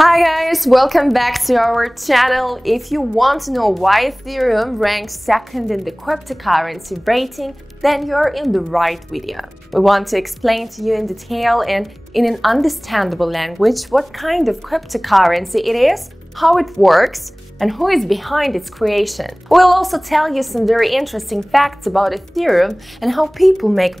Hi guys, welcome back to our channel. If you want to know why Ethereum ranks second in the cryptocurrency rating, then you're in the right video. We want to explain to you in detail and in an understandable language what kind of cryptocurrency it is, how it works, and who is behind its creation. We'll also tell you some very interesting facts about Ethereum and how people make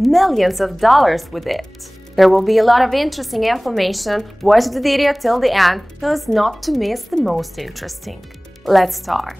millions of dollars with it. There will be a lot of interesting information. Watch the video till the end so as not to miss the most interesting. Let's start.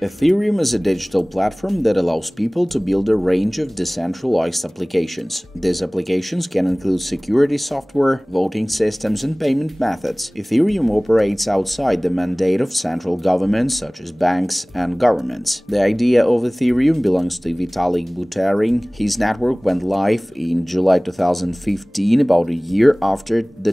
Ethereum is a digital platform that allows people to build a range of decentralized applications. These applications can include security software, voting systems, and payment methods. Ethereum operates outside the mandate of central governments such as banks and governments. The idea of Ethereum belongs to Vitalik Buterin. His network went live in July 2015, about a year after the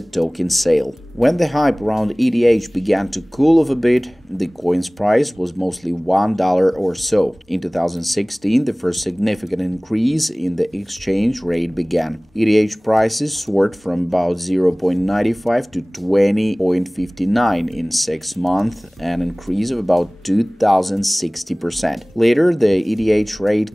token sale. When the hype around ETH began to cool off a bit, the coin's price was mostly $1 or so. In 2016, the first significant increase in the exchange rate began. ETH prices soared from about 0.95 to 20.59 in 6 months, an increase of about 2060%. Later, the ETH rate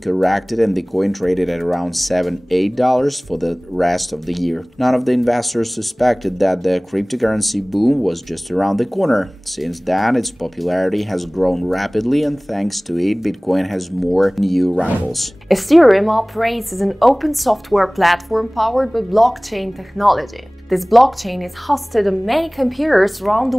corrected and the coin traded at around 7-8 dollars for the rest of the year. None of the investors suspected that the cryptocurrency cryptocurrency boom was just around the corner. Since then, its popularity has grown rapidly, and thanks to it, Bitcoin has more new rivals. Ethereum operates as an open software platform powered by blockchain technology. This blockchain is hosted on many computers around the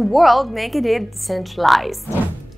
world, making it decentralized.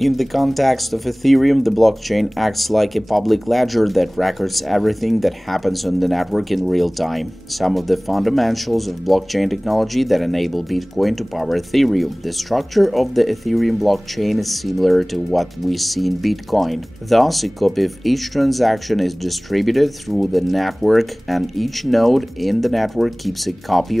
In the context of Ethereum, the blockchain acts like a public ledger that records everything that happens on the network in real time. Some of the fundamentals of blockchain technology that enable Bitcoin to power Ethereum. The structure of the Ethereum blockchain is similar to what we see in Bitcoin. Thus, a copy of each transaction is distributed through the network, and each node in the network keeps a copy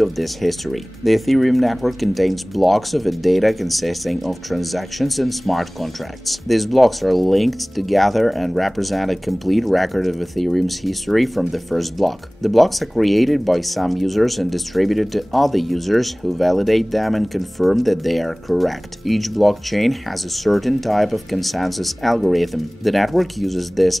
of this history. The Ethereum network contains blocks of data consisting of transactions and smart contracts contracts. These blocks are linked together and represent a complete record of Ethereum's history from the first block. The blocks are created by some users and distributed to other users who validate them and confirm that they are correct. Each blockchain has a certain type of consensus algorithm. The network uses these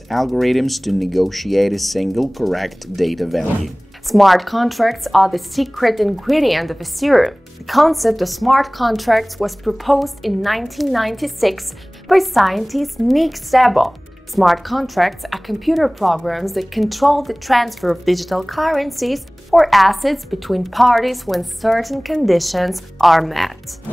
algorithms to negotiate a single correct data value. Smart contracts are the secret ingredient of Ethereum. The concept of smart contracts was proposed in 1996 by scientist Nick Szabo. Smart contracts are computer programs that control the transfer of digital currencies or assets between parties when certain conditions are met.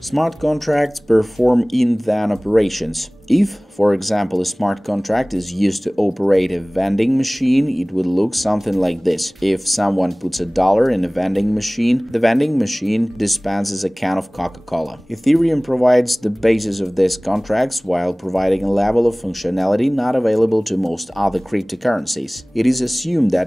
Smart contracts perform if-then operations. If, for example, a smart contract is used to operate a vending machine, it would look something like this. If someone puts a dollar in a vending machine, the vending machine dispenses a can of Coca-Cola. Ethereum provides the basis of these contracts while providing a level of functionality not available to most other cryptocurrencies. It is assumed that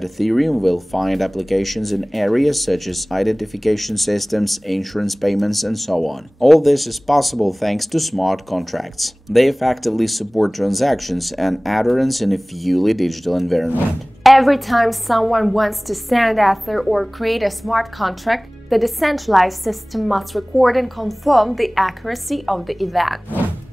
Ethereum will find applications in areas such as identification systems, insurance payments, and so on. All this is possible thanks to smart contracts. They affect actively support transactions and adherence in a fully digital environment. Every time someone wants to send Ether or create a smart contract, the decentralized system must record and confirm the accuracy of the event.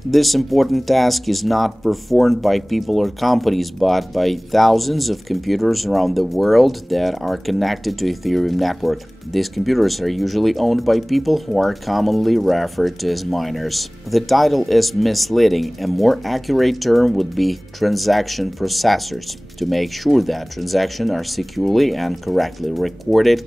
This important task is not performed by people or companies, but by thousands of computers around the world that are connected to Ethereum network. These computers are usually owned by people who are commonly referred to as miners. The title is misleading. A more accurate term would be transaction processors. To make sure that transactions are securely and correctly recorded,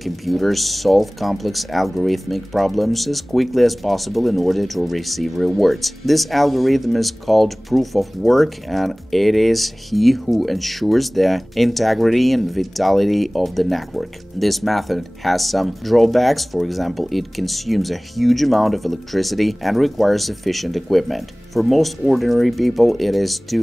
computers solve complex algorithmic problems as quickly as possible in order to receive rewards. This algorithm is called proof of work and it is he who ensures the integrity and vitality of the network. This method has some drawbacks, for example, it consumes a huge amount of electricity and requires efficient equipment. For most ordinary people, it is too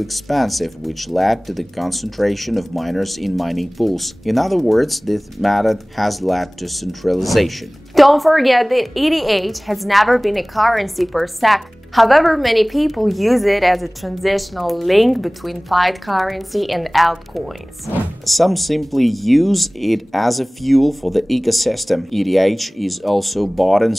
expensive, which led to the concentration of miners in mining pools. In other words, this method has led to centralization. Don't forget that ETH has never been a currency per se. However, many people use it as a transitional link between fiat currency and altcoins. Some simply use it as a fuel for the ecosystem. ETH is also bought and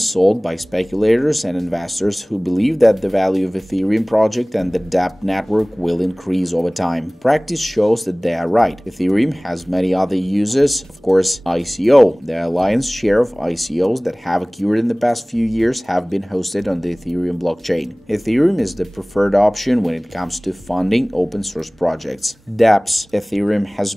sold by speculators and investors who believe that the value of Ethereum project and the dApp network will increase over time. Practice shows that they are right. Ethereum has many other uses, of course, ICO. The lion's share of ICOs that have occurred in the past few years have been hosted on the Ethereum blockchain. Ethereum is the preferred option when it comes to funding open source projects. dApps Ethereum has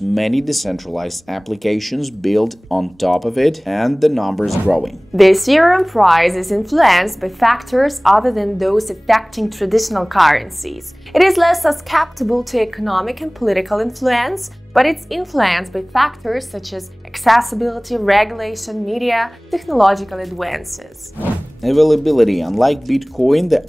many decentralized applications built on top of it, and the number is growing. The Ethereum price is influenced by factors other than those affecting traditional currencies. It is less susceptible to economic and political influence, but it's influenced by factors such as accessibility, regulation, media, technological advances. Availability Unlike Bitcoin, the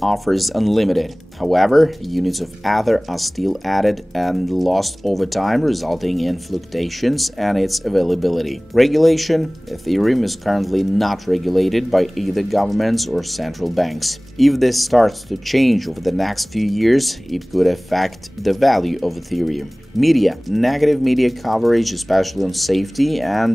offer is unlimited. However, units of Ether are still added and lost over time, resulting in fluctuations and its availability. Regulation Ethereum is currently not regulated by either governments or central banks. If this starts to change over the next few years, it could affect the value of Ethereum. Media Negative media coverage, especially on safety and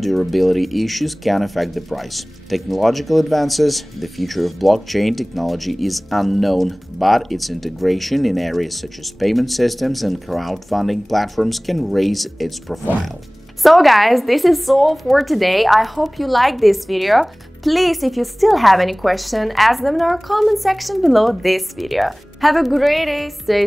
durability issues, can affect the price. Technological advances The future of blockchain technology is unknown, but its integration in areas such as payment systems and crowdfunding platforms can raise its profile. So guys, this is all for today. I hope you liked this video. Please, if you still have any question, ask them in our comment section below this video. Have a great day, stay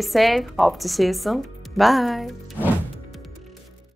safe, hope to see you soon. Bye!